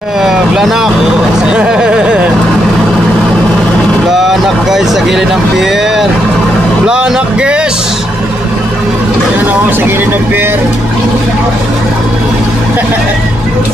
Uh, blanak. blanak guys sa gilid ng pier. Blanak guys. Yan ako sa gilid ng pier.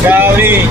Gawi.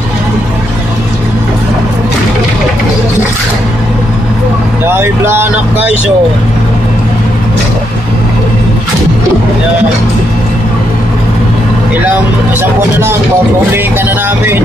Dami blanak guys oh. Yan. Ilang isang buwan na lang, papulihin ka na namin.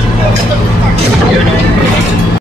Yeah.